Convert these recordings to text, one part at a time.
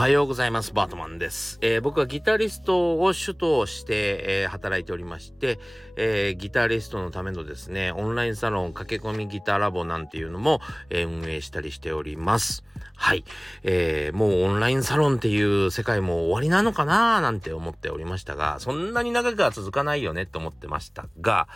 はようございます。バートマンです。えー、僕はギタリストを主として、えー、働いておりまして、えー、ギタリストのためのですね、オンラインサロン駆け込みギターラボなんていうのも、え運営したりしております。はい。えもうオンラインサロンっていう世界も終わりなのかな？ーなんて思っておりましたが、そんなに長くは続かないよねって思ってましたが、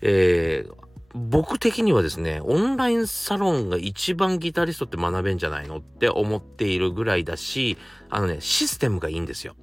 えー、僕的にはですね、オンラインサロンが一番ギタリストって学べんじゃないのって思っているぐらいだし、あのね、システムがいいんですよ。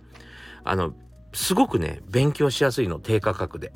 あの、すごくね、勉強しやすいの、低価格で。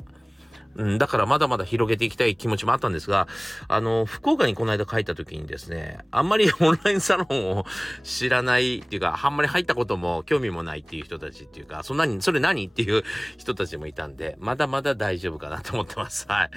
うん、だからまだまだ広げていきたい気持ちもあったんですが、あの、福岡にこの間帰った時にですね、あんまり オンラインサロンを知らないっていうか、あんまり入ったことも興味もないっていう人たちっていうか、そんなに、それ何っていう人たちもいたんで、まだまだ大丈夫かなと思ってます。はい。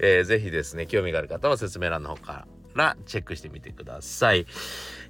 えー、ぜひですね、興味がある方は説明欄の方からチェックしてみてください。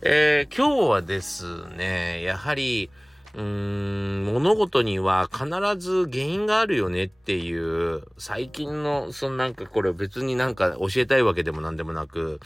えー、今日はですね、やはり、うーん、物事には必ず原因があるよねっていう、最近の、そのなんかこれ別になんか教えたいわけでも何でもなく、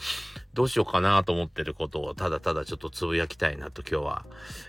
どうしようかなと思ってることをただただちょっとつぶやきたいなと今日は、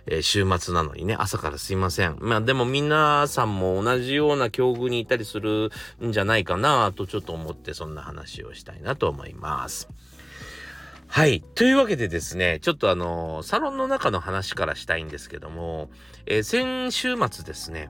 えー、週末なのにね、朝からすいません。まあでも皆さんも同じような境遇にいたりするんじゃないかなとちょっと思ってそんな話をしたいなと思います。はい。というわけでですね、ちょっとあの、サロンの中の話からしたいんですけども、えー、先週末ですね、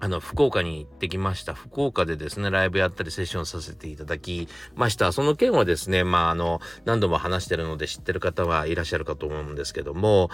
あの、福岡に行ってきました。福岡でですね、ライブやったりセッションさせていただきました。その件はですね、まあ、あの、何度も話してるので知ってる方はいらっしゃるかと思うんですけども、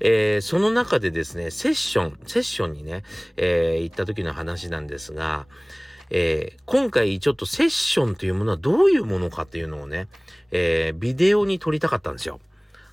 えー、その中でですね、セッション、セッションにね、えー、行った時の話なんですが、えー、今回ちょっとセッションというものはどういうものかっていうのをね、えー、ビデオに撮りたかったんですよ。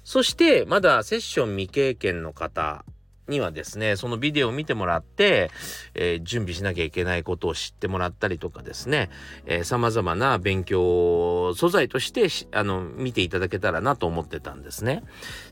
そして、まだセッション未経験の方にはですね、そのビデオを見てもらって、えー、準備しなきゃいけないことを知ってもらったりとかですね、えー、様々な勉強素材としてあの、見ていただけたらなと思ってたんですね。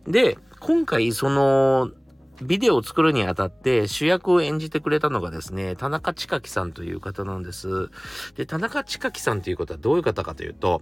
で、今回その、ビデオを作るにあたって主役を演じてくれたのがですね、田中千佳さんという方なんです。で、田中千佳さんということはどういう方かというと、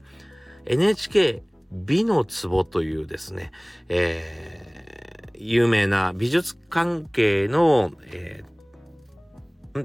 NHK 美の壺というですね、えー、有名な美術関係の、えー、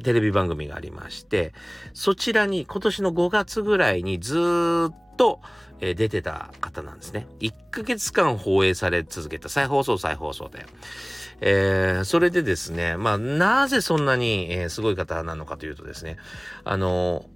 テレビ番組がありまして、そちらに今年の5月ぐらいにずっと、え、出てた方なんですね。1ヶ月間放映され続けた再放送再放送で。えー、それでですね、まあ、なぜそんなに、え、すごい方なのかというとですね、あの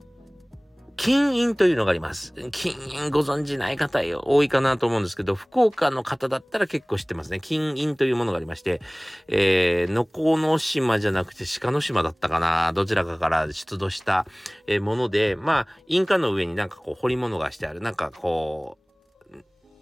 金印というのがあります。金印ご存知ない方多いかなと思うんですけど、福岡の方だったら結構知ってますね。金印というものがありまして、えー、のこの島じゃなくて鹿の島だったかな、どちらかから出土した、えもので、まあ、印鑑の上になんかこう彫り物がしてある、なんかこう、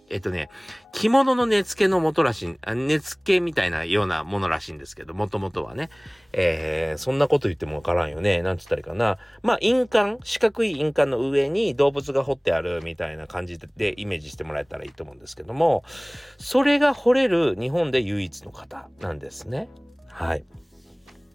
えっとね、着物の根付けの元らしい、根付けみたいなようなものらしいんですけど、もともとはね。えー、そんなこと言ってもわからんよね。なんつったらいいかな。まあ、印鑑、四角い印鑑の上に動物が彫ってあるみたいな感じでイメージしてもらえたらいいと思うんですけども、それが彫れる日本で唯一の方なんですね。はい。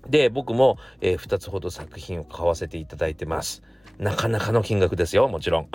で、僕も、えー、2つほど作品を買わせていただいてます。なかなかの金額ですよ、もちろん。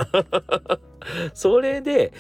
それで、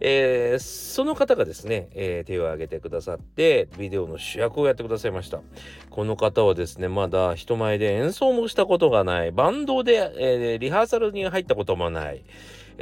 えー、その方がですね、えー、手を挙げてくださって、ビデオの主役をやってくださいました。この方はですね、まだ人前で演奏もしたことがない、バンドで、えー、リハーサルに入ったこともない、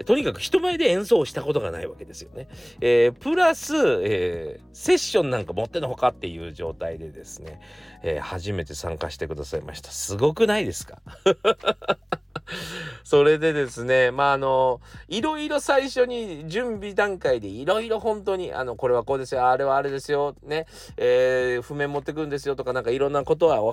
とにかく人前で演奏をしたことがないわけですよね。えー、プラス、えー、セッションなんか持ってのほかっていう状態でですね、えー、初めて参加してくださいました。すごくないですか？それでですね、まあ、あの、いろいろ最初に準備段階でいろいろ本当に、あの、これはこうですよ、あれはあれですよ、ね、えー、譜面持ってくんですよとか、なんかいろんなことはお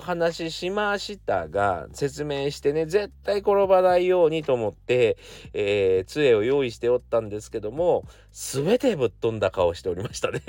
話ししましたが、説明してね、絶対転ばないようにと思って、えー、杖を用意しておったんですけども、すべてぶっ飛んだ顔しておりましたね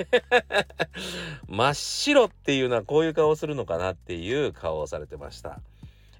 真っ白っていうのはこういう顔するのかなっていう顔をされてました。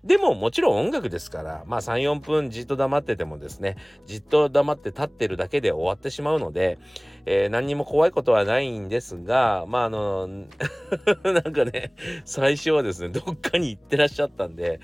でももちろん音楽ですから、まあ3、4分じっと黙っててもですね、じっと黙って立ってるだけで終わってしまうので、えー、何にも怖いことはないんですが、まああの、なんかね、最初はですね、どっかに行ってらっしゃったんで、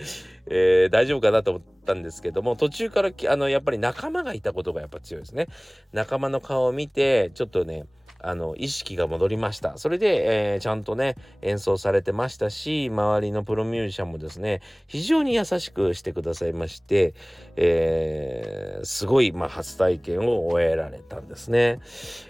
えー、大丈夫かなと思ったんですけども、途中からあのやっぱり仲間がいたことがやっぱ強いですね。仲間の顔を見て、ちょっとね、あの意識が戻りました。それで、えー、ちゃんとね演奏されてましたし周りのプロミュージシャンもですね非常に優しくしてくださいまして、えー、すごい、まあ、初体験を終えられたんですね、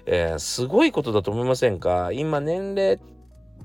えー、すごいことだと思いませんか？今年齢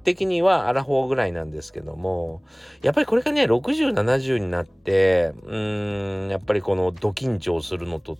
的にはアラフォーぐらいなんですけどもやっぱりこれがね6070になってうーんやっぱりこのド緊張するのと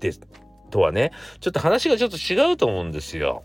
ですとはねちょっと話がちょっと違うと思うんですよ。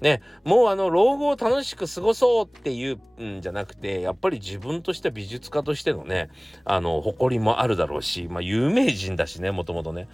ねもうあの老後を楽しく過ごそうっていうんじゃなくてやっぱり自分として美術家としてのねあの誇りもあるだろうしまあ有名人だしねもともとね。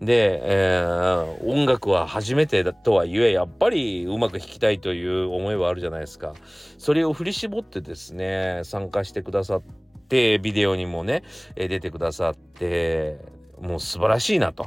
で、えー、音楽は初めてだとはいえやっぱりうまく弾きたいという思いはあるじゃないですか。それを振り絞ってですね参加してくださってビデオにもね出てくださってもう素晴らしいなと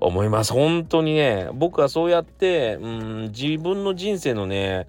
思います。本当にね、僕はそうやって、うん、自分の人生のね、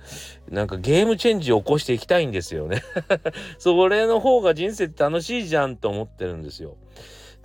なんかゲームチェンジを起こしていきたいんですよね。それの方が人生って楽しいじゃんと思ってるんですよ。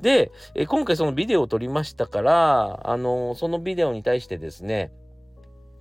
で、え今回そのビデオを撮りましたから、あの、そのビデオに対してですね、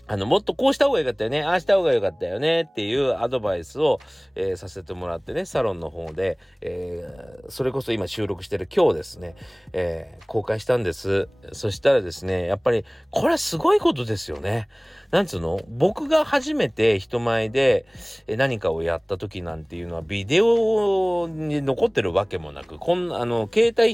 あの、もっとこうした方が良かったよね、ああした方が良かったよねっていうアドバイスを、えー、させてもらってね、サロンの方で、えー、それこそ今収録してる今日ですね、えー、公開したんです。そしたらですね、やっぱりこれはすごいことですよね。なんつうの？僕が初めて人前で何かをやった時なんていうのはビデオに残ってるわけもなくこんあの携帯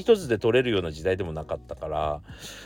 一つで撮れるような時代でもなかったから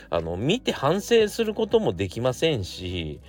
あの見て反省することもできませんし、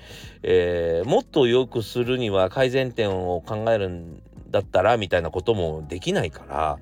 えー、もっと良くするには改善点を考えるんだったらみたいなこともできないから、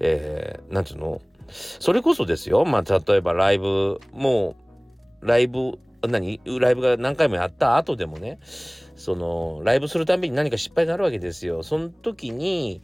えー、なんつうの？それこそですよ。まあ例えばライブもうライブ何？ライブが何回もやった後でもねそのライブするたびに何か失敗になるわけですよ。その時に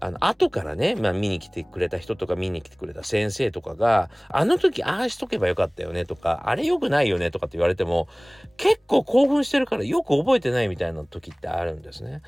あの後からね、まあ、見に来てくれた人とか見に来てくれた先生とかがあの時ああしとけばよかったよねとかあれ良くないよねとかって言われても結構興奮してるからよく覚えてないみたいな時ってあるんですね。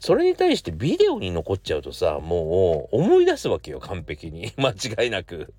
それに対してビデオに残っちゃうとさもう思い出すわけよ完璧に 間違いなく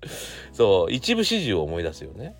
そう一部始終を思い出すよね。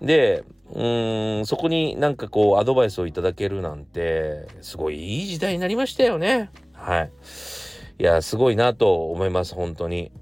でうんそこになんかこうアドバイスをいただけるなんてすごいいい時代になりましたよねはいいやすごいなと思います本当に。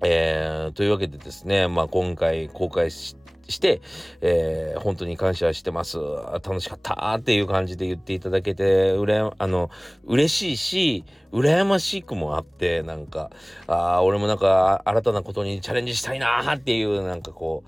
えー、というわけでですねまあ今回公開しして、えー、本当に感謝してます。楽しかったっていう感じで言っていただけてうらあの嬉しいし羨ましくもあってなんかあ俺もなんか新たなことにチャレンジしたいなっていうなんかこ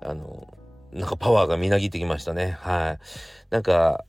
うあのなんかパワーがみなぎってきましたね。はい。なんか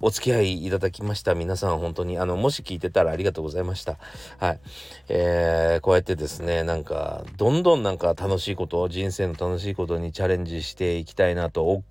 お付き合いいただきました。皆さん本当にあのもし聞いてたらありがとうございました。はい。えー、こうやってですねなんかどんどんなんか楽しいことを人生の楽しいことにチャレンジしていきたいなと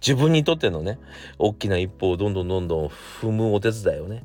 自分にとってのね大きな一歩をどんどんどんどん踏むお手伝いをね、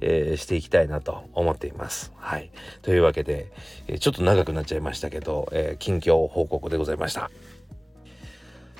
えー、していきたいなと思っています。はい。というわけで、ちょっと長くなっちゃいましたけど、えー、近況報告でございました。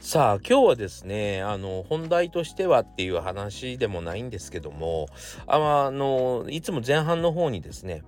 さあ今日はですねあの本題としてはっていう話でもないんですけどもあのいつも前半の方にですね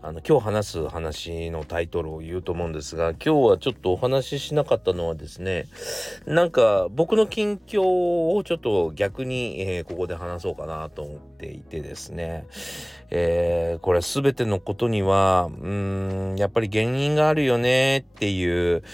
あの今日話す話のタイトルを言うと思うんですが今日はちょっとお話ししなかったのはですねなんか僕の近況をちょっと逆に、えー、ここで話そうかなと思っていてですね、えー、これ全てのことにはうーんやっぱり原因があるよねっていう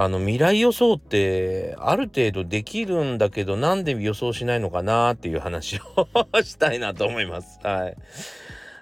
あの未来予想ってある程度できるんだけどなんで予想しないのかなっていう話を したいなと思います。はい。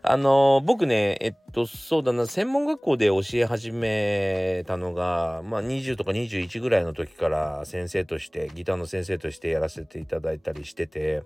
あの僕ねえっとそうだな専門学校で教え始めたのがまあ20とか21ぐらいの時から先生としてギターの先生としてやらせていただいたりしてて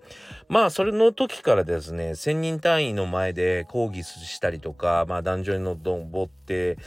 まあそれの時からですね1,000人単位の前で講義したりとかまあ壇上に登って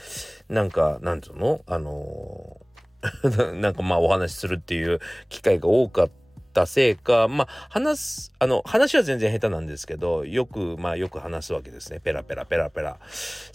なんかなんつうの？あの なんかまあお話しするっていう機会が多かったせいかまあ話すあの話は全然下手なんですけどよくまあよく話すわけですねペラペラペラペラ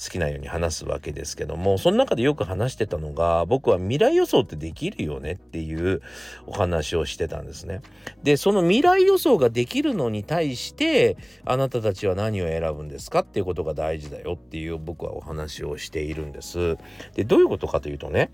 好きなように話すわけですけどもその中でよく話してたのが僕は未来予想ってできるよねっていうお話をしてたんですね。でその未来予想ができるのに対してあなたたちは何を選ぶんですかっていうことが大事だよっていう僕はお話をしているんです。でどういうことかというとね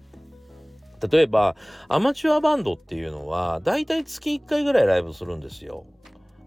例えばアマチュアバンドっていうのはだいたい月1回ぐらいライブするんですよ。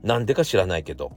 なんでか知らないけど。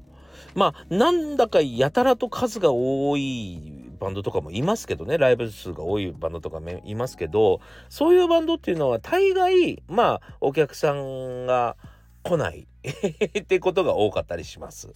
まあなんだかやたらと数が多いバンドとかもいますけどねライブ数が多いバンドとかもいますけどそういうバンドっていうのは大概まあお客さんが来ない ってことが多かったりします。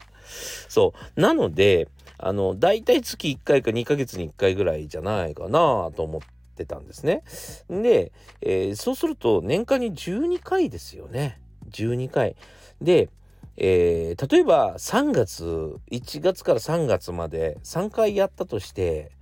そうなのであの大体月1回か2ヶ月に1回ぐらいじゃないかなと思ってたんですね。で、えー、そうすると年間に12回ですよね。12回。でえー、例えば3月1月から3月まで3回やったとして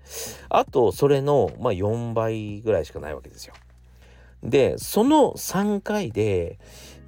あとそれの、まあ、4倍ぐらいしかないわけですよ。でその3回で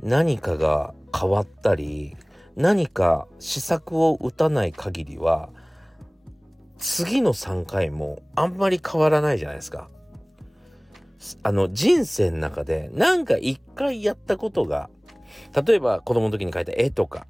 何かが変わったり何か施策を打たない限りは次の3回もあんまり変わらないじゃないですか。あの人生の中で何か1回やったことが例えば子供の時に描いた絵とか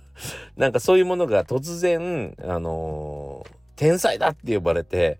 なんかそういうものが突然あのー、天才だって呼ばれて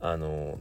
あのー、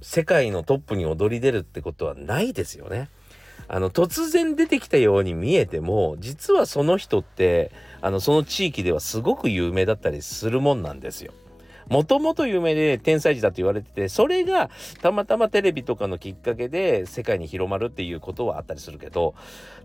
世界のトップに躍り出るってことはないですよね。あの突然出てきたように見えても実はその人ってあのその地域ではすごく有名だったりするもんなんですよ。もともと有名で天才児だと言われててそれがたまたまテレビとかのきっかけで世界に広まるっていうことはあったりするけど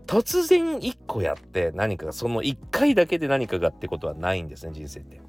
突然1個やって何かがその1回だけで何かがってことはないんですね人生って。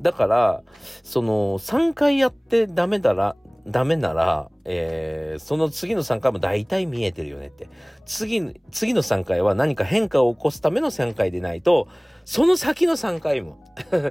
だからその3回やってダメだらダメなら、えー、その次の3回も大体見えてるよねって次次の3回は何か変化を起こすための3回でないとその先の3回も。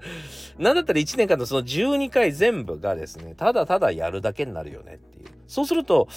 なんだったら1年間のその12回全部がですねただただやるだけになるよねっていう。そうすると、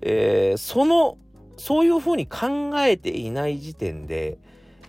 えー、そのそういうふうに考えていない時点で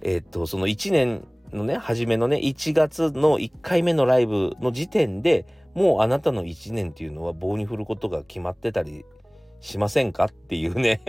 えー、っとその1年のね初めのね1月の1回目のライブの時点でもうあなたの1年っていうのは棒に振ることが決まってたりしませんか？っていうね。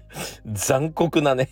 残酷なね。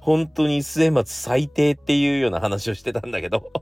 本当に末松最低っていうような話をしてたんだけど。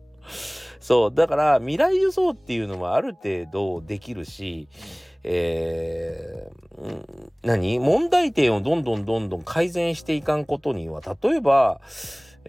そう。だから未来予想っていうのはある程度できるしえー、何？問題点をどんどんどんどん改善していかんことには例えば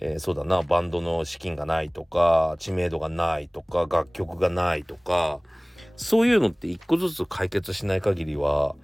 えー、そうだな。バンドの資金がないとか知名度がないとか楽曲がないとかそういうのって一個ずつ解決しない限りは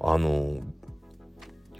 あの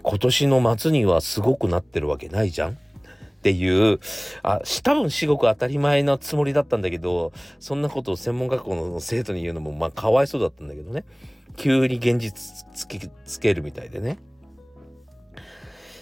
今年の末にはすごくなってるわけないじゃん？っていうあ多分至極当たり前なつもりだったんだけどそんなことを専門学校の生徒に言うのもまあかわいそうだったんだけどね急に現実つきつけるみたいでね。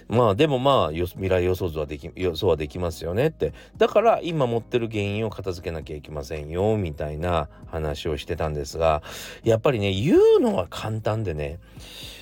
まあでもまあ未来予想図はでき予想はできますよねってだから今持ってる原因を片付けなきゃいけませんよみたいな話をしてたんですがやっぱりね言うのは簡単でね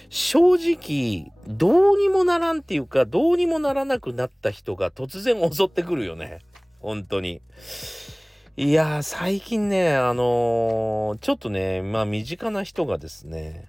正直どうにもならんっていうかどうにもならなくなった人が突然襲ってくるよね本当に。いや最近ねあのー、ちょっとねまあ身近な人がですね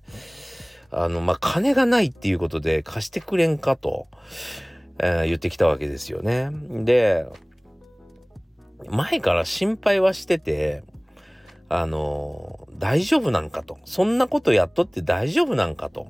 あのまあ金がないっていうことで貸してくれんかと、えー、言ってきたわけですよね。で前から心配はしててあの、大丈夫なんかと。そんなことやっとって大丈夫なんかと。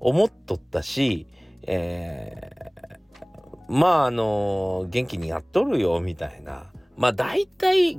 思っとったし、えー、まああの、元気にやっとるよみたいな。まあ大体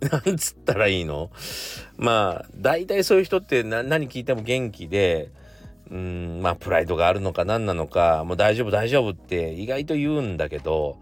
なんつったらいいの？まあ大体そういう人って何聞いても元気でうんまあプライドがあるのか何なのかもう大丈夫大丈夫って意外と言うんだけど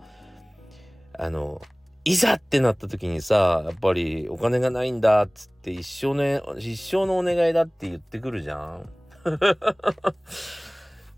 あのいざってなった時にさやっぱりお金がないんだっつって一生ね一生のお願いだって言ってくるじゃん。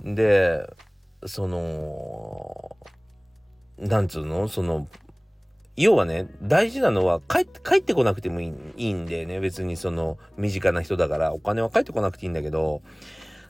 でそのなんつうの？その要はね大事なのは帰って帰ってこなくてもいいいいんでね別にその身近な人だからお金は帰ってこなくていいんだけど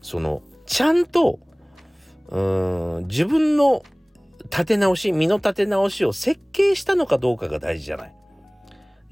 そのちゃんとうん自分の立て直し身の立て直しを設計したのかどうかが大事じゃない。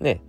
ね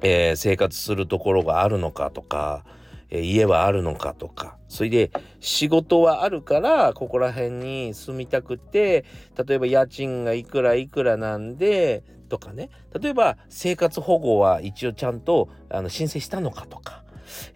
えー、生活するところがあるのかとかえ家はあるのかとか。それで仕事はあるからここら辺に住みたくて例えば家賃がいくらいくらなんでとかね。例えば生活保護は一応ちゃんとあの申請したのかとか、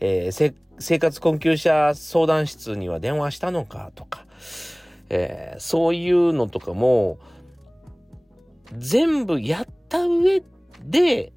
えー、生活困窮者相談室には電話したのかとか、えー、そういうのとかも全部やった上で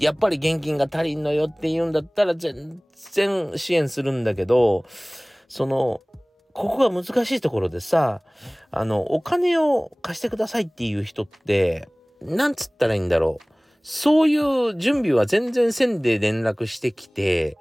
やっぱり現金が足りんのよって言うんだったら全然支援するんだけどそのここが難しいところでさあのお金を貸してくださいっていう人ってなんつったらいいんだろう。そういう準備は全然せんで連絡してきて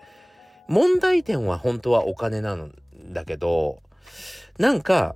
問題点は本当はお金なんだけどなんか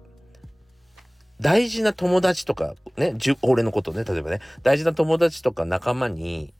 大事な友達とかね俺のことね例えばね大事な友達とか仲間に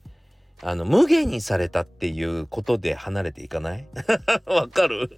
あの無限にされたっていうことで離れていかない？わかる？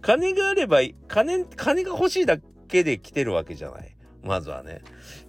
金があれば金金が欲しいだけで来てるわけじゃない。まずはね。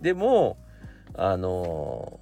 でもあの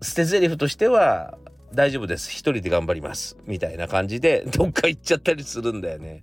ー、捨て台詞としては大丈夫です。一人で頑張ります。みたいな感じで どっか行っちゃったりするんだよね。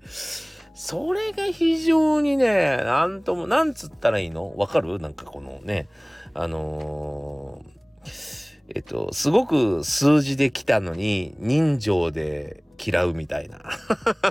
それが非常にねなんともなんつったらいいの？わかる？なんかこのねあのー、えっとすごく数字で来たのに人情で嫌うみたいな。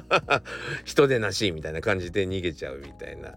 人でなしみたいな感じで逃げちゃうみたいな。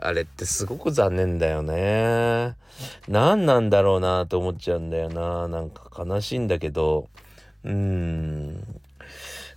あれってすごく残念だよね。何なんだろうなと思っちゃうんだよな。なんか悲しいんだけど。うん。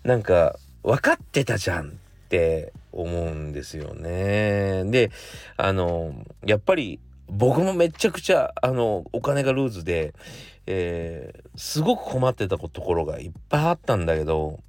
なんか分かってたじゃんって思うんですよね。であのやっぱり僕もめちゃくちゃあのお金がルーズで、えー、すごく困ってたところがいっぱいあったんだけど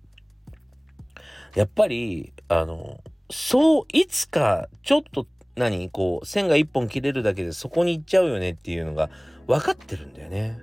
やっぱりあのそういつかちょっと何こう線が一本切れるだけでそこに行っちゃうよねっていうのが分かってるんだよね。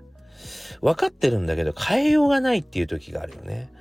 分かってるんだけど変えようがないっていう時があるよね。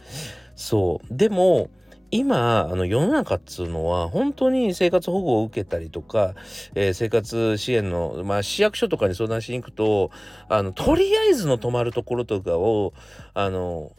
そうでも今あの世の中っつうのは本当に生活保護を受けたりとか、えー、生活支援の、まあ、市役所とかに相談しに行くとあのとりあえずの泊まるところとかをあの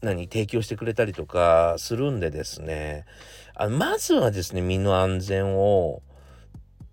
何提供してくれたりとかするんでですね。あまずはですね身の安全を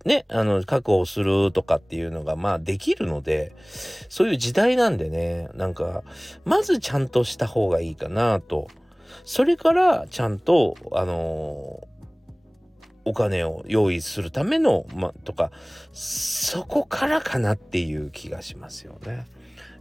ねあの確保するとかっていうのがまあできるのでそういう時代なんでねなんかまずちゃんとした方がいいかなとそれからちゃんとあのーお金を用意するための、ま、とかそこからかなっていう気がしますよね。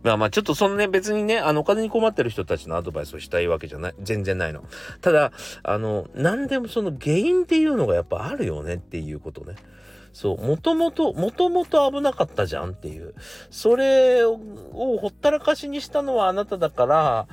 まあまあちょっとそのね別にねあのお金に困ってる人たちのアドバイスをしたいわけじゃない全然ないの。ただあの何でもその原因っていうのがやっぱあるよねっていうことね。そう、もともと、もともと危なかったじゃんっていう。それをほったらかしにしたのはあなただから、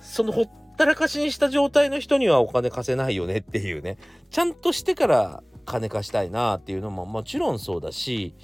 そのほったらかしにした状態の人にはお金貸せないよねっていうね。ちゃんとしてから金貸したいなっていうのももちろんそうだし、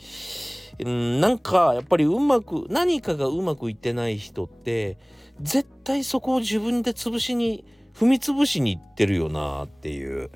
うん、なんかやっぱりうまく何かがうまくいってない人って絶対そこを自分で潰しに踏み潰しに行ってるよなっていう、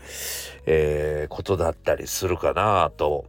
えー、ことだったりするかなと、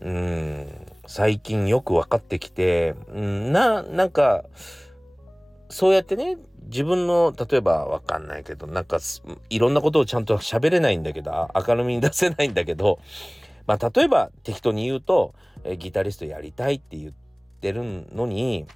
うん、最近よく分かってきて、うん、ななんかそうやってね自分の例えば分かんないけどなんかいろんなことをちゃんと喋れないんだけど明るみに出せないんだけど まあ例えば適当に言うとえギタリストやりたいって言ってるのに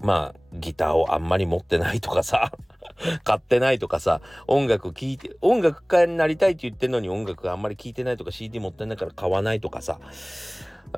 まあギターをあんまり持ってないとかさ 買ってないとかさ音楽聴いて音楽家になりたいって言ってるのに音楽あんまり聴いてないとか CD 持ってないから買わないとかさ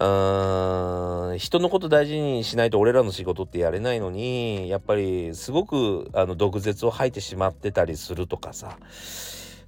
うーん。人のこと大事にしないと俺らの仕事ってやれないのにやっぱりすごくあの毒舌を吐いてしまってたりするとかさ。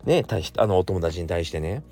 ね対しあのお友達に対してね。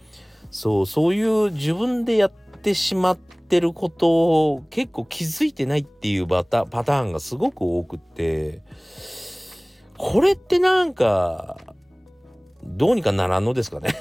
そうそういう自分でやってしまってることを結構気づいてないっていうパタパターンがすごく多くって。これってなんかどうにかならんのですかね。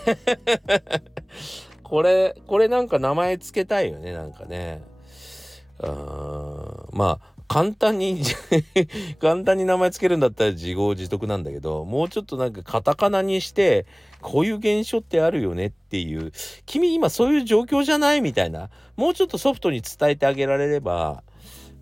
これこれなんか名前つけたいよねなんかね。うんまあ簡単に 簡単に名前つけるんだったら自業自得なんだけどもうちょっとなんかカタカナにしてこういう現象ってあるよねっていう君今そういう状況じゃないみたいなもうちょっとソフトに伝えてあげられれば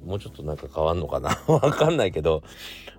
もうちょっとなんか変わんのかな わかんないけど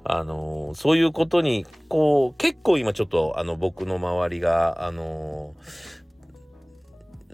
あのー、そういうことにこう結構今ちょっとあの僕の周りがあのー、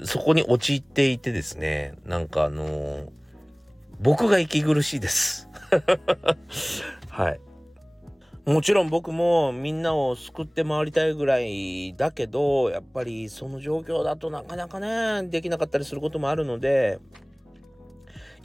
そこに陥っていてですねなんかあのー、僕が息苦しいです。はい。もちろん僕もみんなを救って回りたいぐらいだけどやっぱりその状況だとなかなかねできなかったりすることもあるので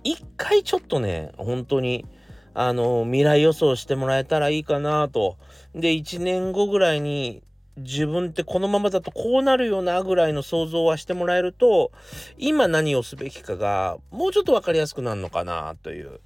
一回ちょっとね本当にあの未来予想してもらえたらいいかなと。で1年後ぐらいに自分ってこのままだとこうなるようなぐらいの想像はしてもらえると今何をすべきかがもうちょっと分かりやすくなるのかなという。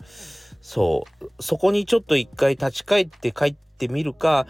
そう。そこにちょっと一回立ち返って帰ってみるか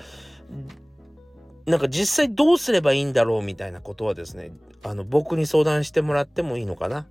なんか実際どうすればいいんだろうみたいなことはですねあの僕に相談してもらってもいいのかな。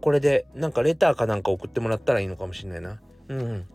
これでなんかレターかなんか送ってもらったらいいのかもしれないな。うん。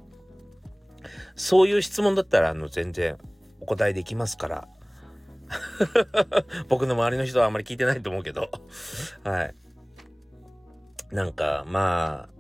そういう質問だったらあの全然お答えできますから。僕の周りの人はあんまり聞いてないと思うけどはいなんかまあ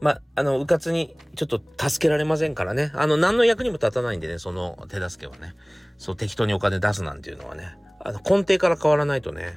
まあ、あの、うかつにちょっと助けられませんからね。あの、何の役にも立たないんでね、その手助けはね。そう、適当にお金出すなんていうのはね。あの、根底から変わらないとね、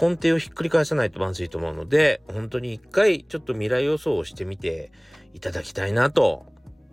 根底をひっくり返さないとまずいと思うので、本当に一回ちょっと未来予想をしてみていただきたいなと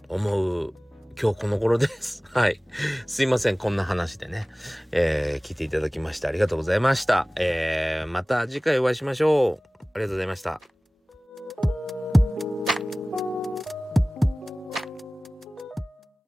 思う今日この頃です。はい。すいません。こんな話でね、えー、聞いていただきましてありがとうございました。えー、また次回お会いしましょう。ありがとうございました。